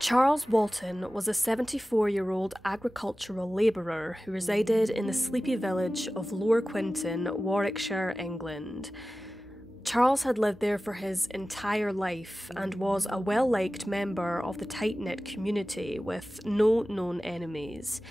Charles Walton was a 74 year old agricultural labourer who resided in the sleepy village of Lower Quinton, Warwickshire, England. Charles had lived there for his entire life and was a well liked member of the tight knit community with no known enemies.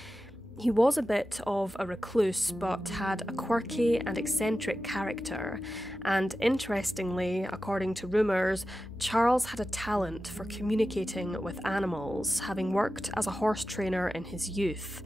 He was a bit of a recluse, but had a quirky and eccentric character. And interestingly, according to rumours, Charles had a talent for communicating with animals, having worked as a horse trainer in his youth.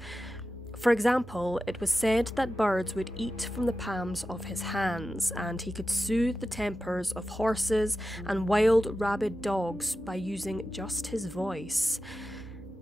For example, it was said that birds would eat from the palms of his hands, and he could soothe the tempers of horses and wild rabid dogs by using just his voice.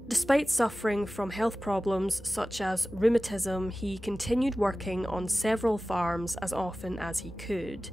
Despite suffering from health problems such as rheumatism, he continued working on several farms as often as he could.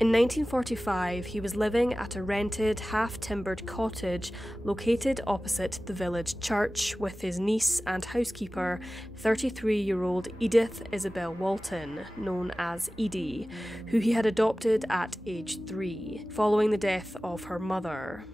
In 1945, he was living at a rented, half timbered cottage located opposite the village church with his niece and housekeeper, 33 year old Edith Isabel Walton, known as Edie, who he had adopted at age three, following the death of her mother.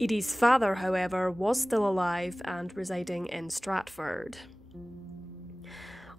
Edie's father, however, was still alive and residing in Stratford.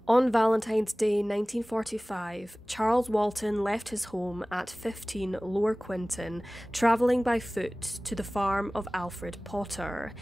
On Valentine's Day 1945, Charles Walton left his home at 15 Lower Quinton, travelling by foot to the farm of Alfred Potter.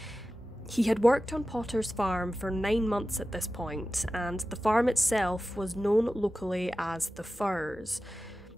He had worked on Potter's farm for nine months at this point, and the farm itself was known locally as the Firs.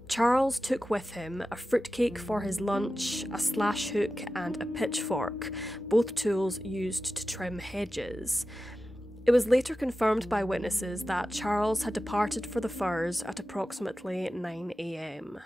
Charles took with him a fruitcake for his lunch, a slash hook, and a pitchfork, both tools used to trim hedges. It was later confirmed by witnesses that Charles had departed for the Firs at approximately 9am.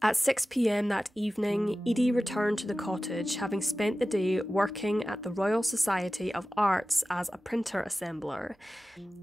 At 6 pm that evening, Edie returned to the cottage, having spent the day working at the Royal Society of Arts as a printer assembler.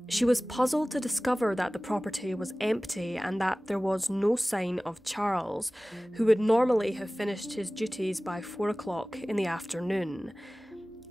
She was puzzled to discover that the property was empty and that there was no sign of Charles, who would normally have finished his duties by 4 o'clock in the afternoon.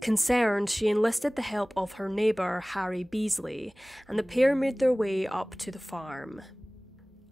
Concerned, she enlisted the help of her neighbour, Harry Beasley, and the pair made their way up to the farm.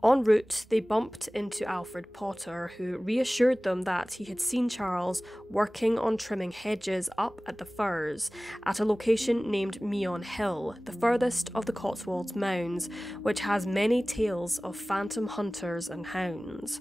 En route, they bumped into Alfred Potter, who reassured them that he had seen Charles working on trimming hedges up at the Firs at a location named Meon Hill, the furthest of the Cotswolds Mounds, which has many tales of phantom hunters and hounds.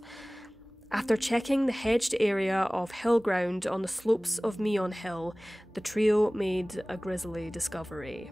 After checking the hedged area of hill ground on the slopes of Meon Hill, the trio made a grisly discovery.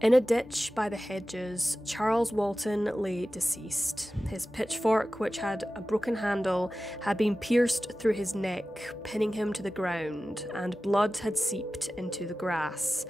In a ditch by the hedges, Charles Walton lay deceased. His pitchfork, which had a broken handle, had been pierced through his neck, pinning him to the ground, and blood had seeped into the grass.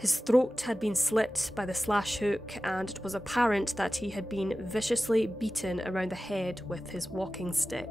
His throat had been slit by the slash hook, and it was apparent that he had been viciously beaten around the head with his walking stick.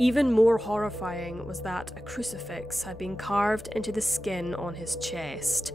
Even more horrifying was that a crucifix had been carved into the skin on his chest.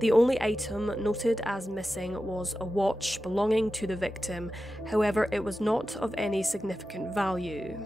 The only item noted as missing was a watch belonging to the victim, however, it was not of any significant value.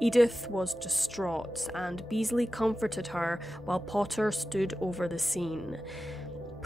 Edith was distraught, and Beasley comforted her while Potter stood over the scene.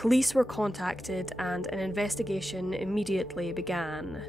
Police were contacted, and an investigation immediately began.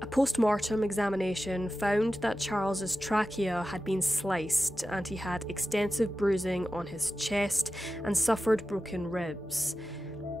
A post mortem examination found that Charles's trachea had been sliced and he had extensive bruising on his chest and suffered broken ribs.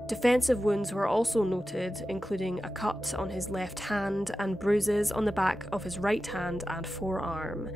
Defensive wounds were also noted, including a cut on his left hand and bruises on the back of his right hand and forearm.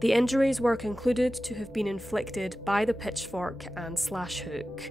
The injuries were concluded to have been inflicted by the pitchfork and slash hook.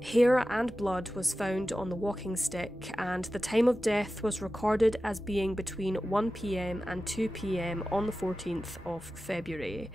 Hair and blood was found on the walking stick, and the time of death was recorded as being between 1pm and 2pm on the 14th of February.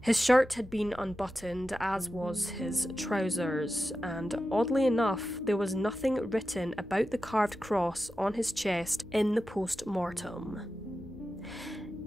His shirt had been unbuttoned, as was his trousers, and oddly enough, there was nothing written about the carved cross on his chest in the post mortem.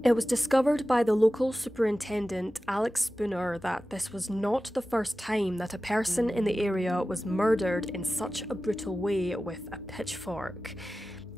It was discovered by the local superintendent Alex Spooner that this was not the first time that a person in the area was murdered in such a brutal way with a pitchfork.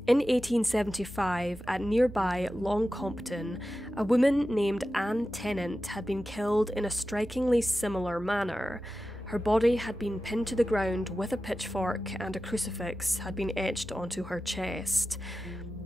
In 1875, at nearby Long Compton, a woman named Anne Tennant had been killed in a strikingly similar manner. Her body had been pinned to the ground with a pitchfork, and a crucifix had been etched onto her chest.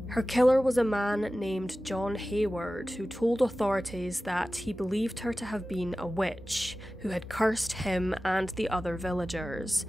Her killer was a man named John Hayward, who told authorities that he believed her to have been a witch who had cursed him and the other villagers.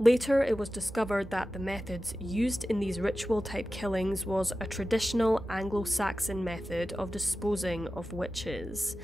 Later, it was discovered that the methods used in these ritual type killings was a traditional Anglo Saxon method of disposing of witches.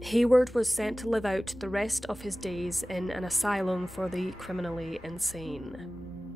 Hayward was sent to live out the rest of his days in an asylum for the criminally insane.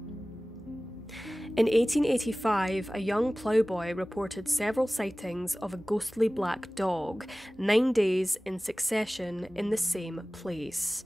In 1885, a young ploughboy reported several sightings of a ghostly black dog, nine days in succession in the same place.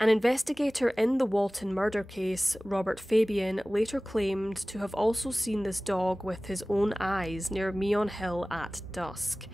An investigator in the Walton murder case, Robert Fabian, later claimed to have also seen this dog with his own eyes near Meon Hill at dusk.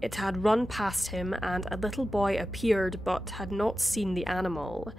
It had run past him, and a little boy appeared but had not seen the animal.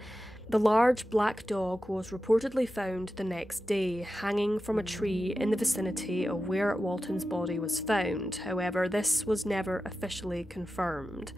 The large black dog was reportedly found the next day, hanging from a tree in the vicinity of where Walton's body was found. However, this was never officially confirmed.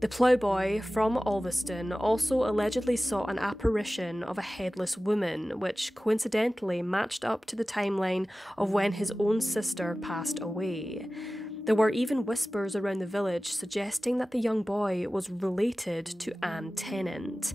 The ploughboy from Ulverston also allegedly saw an apparition of a headless woman, which coincidentally matched up to the timeline of when his own sister passed away. There were even whispers around the village suggesting that the young boy was related to Anne Tennant.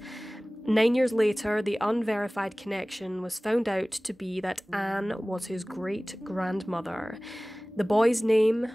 Nine years later, the unverified connection was found out to be that Anne was his great grandmother. The boy's name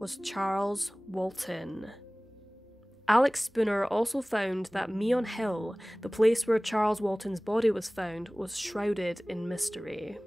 was Charles Walton. Alex Spooner also found that Meon Hill, the place where Charles Walton's body was found, was shrouded in mystery.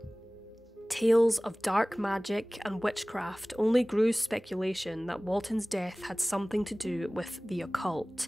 Tales of dark magic and witchcraft only grew speculation that Walton's death had something to do with the occult.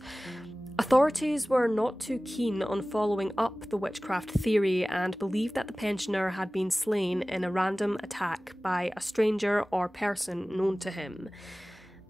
Authorities were not too keen on following up the witchcraft theory and believed that the pensioner had been slain in a random attack by a stranger or person known to him.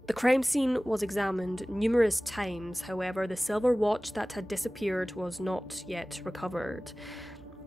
The crime scene was examined numerous times, however, the silver watch that had disappeared was not yet recovered.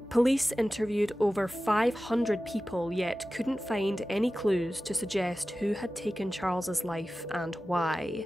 Police interviewed over 500 people yet couldn't find any clues to suggest who had taken Charles's life and why.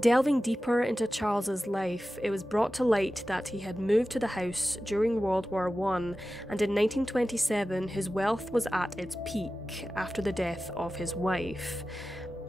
Delving deeper into Charles's life, it was brought to light that he had moved to the house during World War I, and in 1927 his wealth was at its peak after the death of his wife.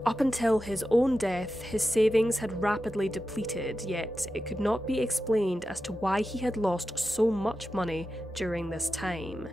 Up until his own death, his savings had rapidly depleted, yet it could not be explained as to why he had lost so much money during this time.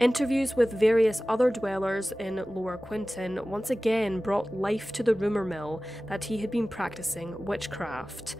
Interviews with various other dwellers in Lower Quinton once again brought life to the rumour mill that he had been practicing witchcraft.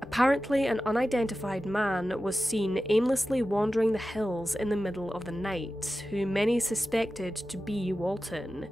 Apparently, an unidentified man was seen aimlessly wandering the hills in the middle of the night, who many suspected to be Walton.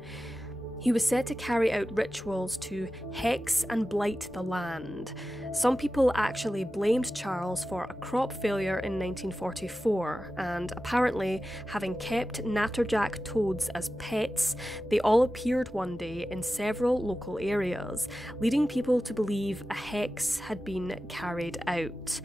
He was said to carry out rituals to hex and blight the land. Some people actually blamed Charles for a crop failure in 1944, and apparently, having kept natterjack toads as pets, they all appeared one day in several local areas, leading people to believe a hex had been carried out.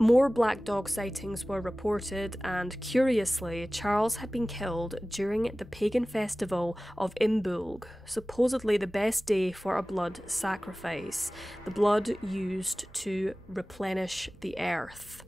More black dog sightings were reported, and curiously, Charles had been killed during the pagan festival of Imbolc, supposedly the best day for a blood sacrifice, the blood used to replenish the earth.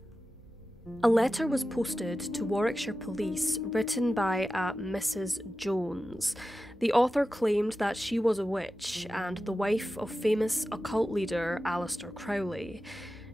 A letter was posted to Warwickshire Police written by uh, a Mrs. Jones. The author claimed that she was a witch and the wife of famous occult leader Aleister Crowley.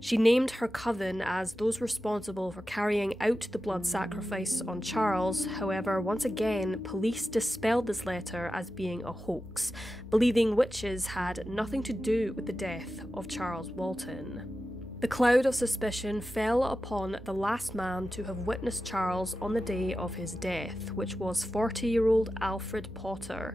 She named her coven as those responsible for carrying out the blood sacrifice on Charles. However, once again, police dispelled this letter as being a hoax, believing witches had nothing to do with the death of Charles Walton. The cloud of suspicion fell upon the last man to have witnessed Charles on the day of his death, which was 40 year old Alfred Potter,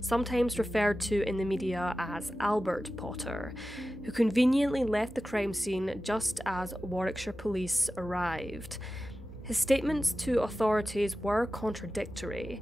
sometimes referred to in the media as Albert Potter, who conveniently left the crime scene just as Warwickshire police arrived. His statements to authorities were contradictory.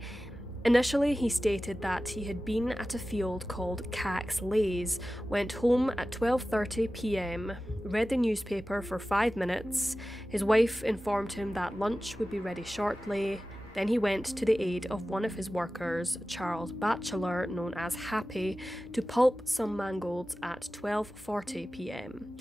Initially, he stated that he had been at a field called Cax Lays, went home at 12:30 p.m., read the newspaper for 5 minutes. His wife informed him that lunch would be ready shortly, Then he went to the aid of one of his workers, Charles Batchelor, known as Happy, to pulp some mangolds at 12:40 p.m.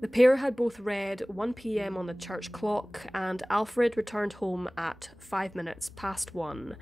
The pair had both read 1 pm on the church clock, and Alfred returned home at 5 minutes past 1.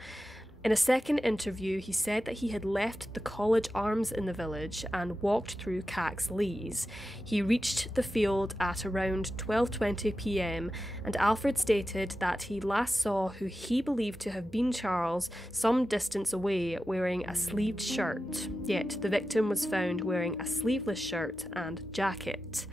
In a second interview, he said that he had left the College Arms in the village and walked through Cax Lees. He reached the field at around 12:20 p.m. and Alfred stated that he last saw who he believed to have been Charles some distance away wearing a sleeved shirt. Yet the victim was found wearing a sleeveless shirt and jacket.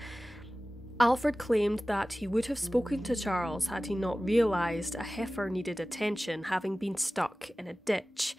Alfred claimed that he would have spoken to Charles had he not realised a heifer needed attention, having been stuck in a ditch.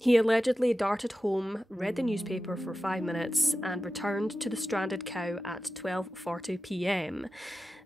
He allegedly darted home, read the newspaper for 5 minutes and returned to the stranded cow at 12:40 p.m.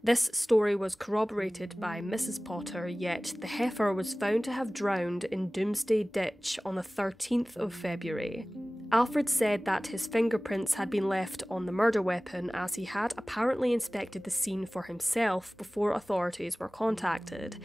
This story was corroborated by Mrs. Potter, yet the heifer was found to have drowned in Doomsday Ditch on the 13th of February. Alfred said that his fingerprints had been left on the murder weapon as he had apparently inspected the scene for himself before authorities were contacted.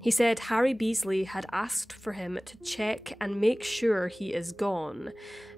He said Harry Beasley had asked for him to check and make sure he is gone.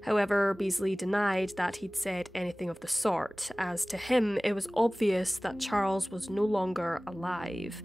However, Beasley denied that he'd said anything of the sort, as to him it was obvious that Charles was no longer alive.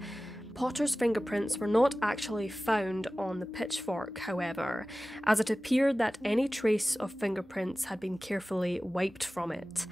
Potter's fingerprints were not actually found on the pitchfork, however, as it appeared that any trace of fingerprints had been carefully wiped from it.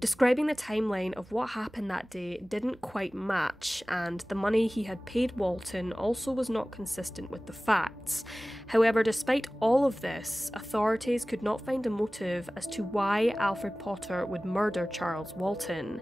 Describing the timeline of what happened that day didn't quite match, and the money he had paid Walton also was not consistent with the facts. However, despite all of this, authorities could not find a motive as to why Alfred Potter would murder Charles Walton.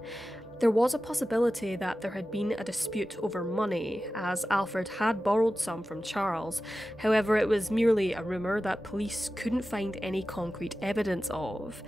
There was a possibility that there had been a dispute over money, as Alfred had borrowed some from Charles. However, it was merely a rumour that police couldn't find any concrete evidence of.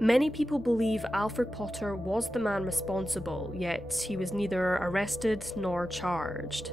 Many people believe Alfred Potter was the man responsible, yet he was neither arrested nor charged.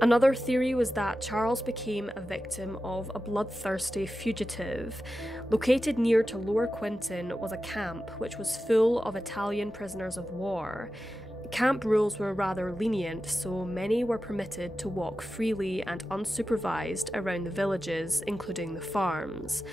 Another theory was that Charles became a victim of a bloodthirsty fugitive. Located near to Lower Quinton was a camp which was full of Italian prisoners of war. Camp rules were rather lenient, so many were permitted to walk freely and unsupervised around the villages, including the farms.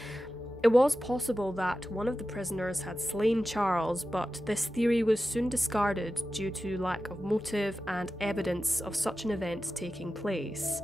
It was possible that one of the prisoners had slain Charles, but this theory was soon discarded due to lack of motive and evidence of such an event taking place.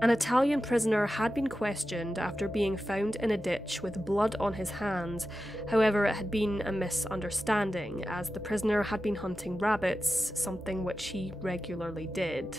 An Italian prisoner had been questioned after being found in a ditch with blood on his hands. However, it had been a misunderstanding, as the prisoner had been hunting rabbits, something which he regularly did.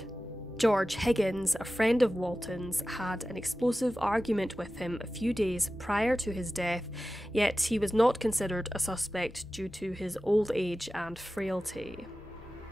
George Higgins, a friend of Walton's, had an explosive argument with him a few days prior to his death, yet he was not considered a suspect due to his old age and frailty.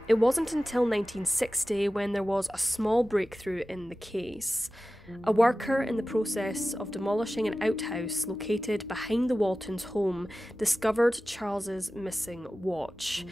It wasn't until 1960 when there was a small breakthrough in the case. A worker in the process of demolishing an outhouse located behind the Waltons' home discovered Charles's missing watch.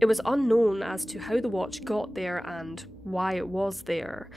It was unknown as to how the watch got there and why it was there.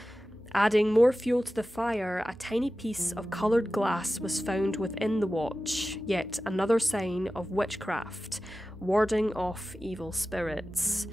Adding more fuel to the fire, a tiny piece of coloured glass was found within the watch, yet another sign of witchcraft, warding off evil spirits.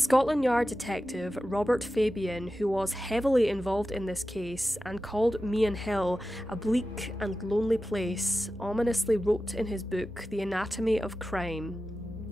Scotland Yard detective Robert Fabian, who was heavily involved in this case and called Meon Hill a bleak and lonely place, ominously wrote in his book The Anatomy of Crime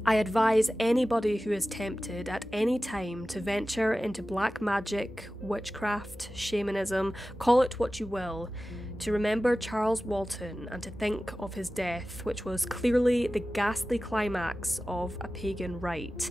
I advise anybody who is tempted at any time to venture into black magic, witchcraft, shamanism, call it what you will, to remember Charles Walton and to think of his death, which was clearly the ghastly climax of a pagan rite.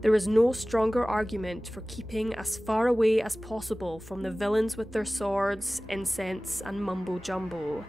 There is no stronger argument for keeping as far away as possible from the villains with their swords, incense, and mumbo jumbo.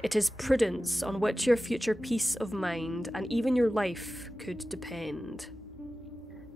It is prudence on which your future peace of mind and even your life could depend.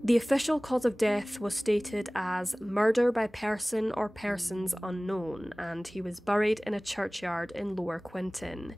The official cause of death was stated as murder by person or persons unknown, and he was buried in a churchyard in Lower Quinton.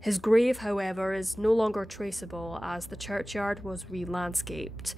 His grave, however, is no longer traceable as the churchyard was re landscaped.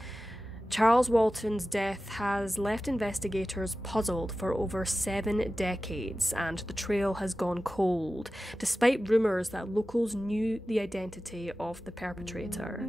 Charles Walton's death has left investigators puzzled for over seven decades, and the trail has gone cold, despite rumours that locals knew the identity of the perpetrator.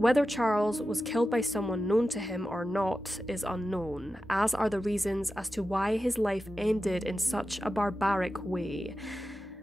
Whether Charles was killed by someone known to him or not is unknown, as are the reasons as to why his life ended in such a barbaric way.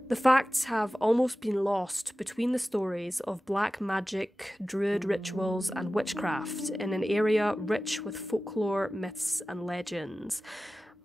The facts have almost been lost between the stories of black magic, druid rituals, and witchcraft in an area rich with folklore, myths, and legends.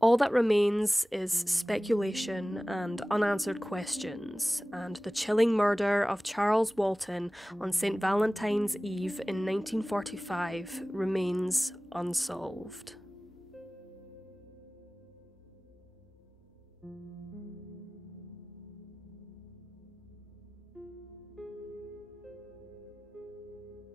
All that remains is speculation and unanswered questions, and the chilling murder of Charles Walton on St. Valentine's Eve in 1945 remains unsolved.